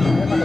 Yeah.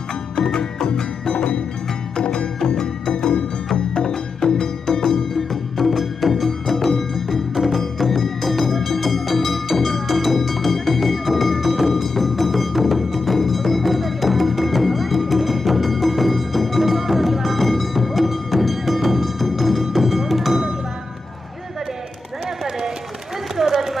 中で華やかで美しく踊りま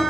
す。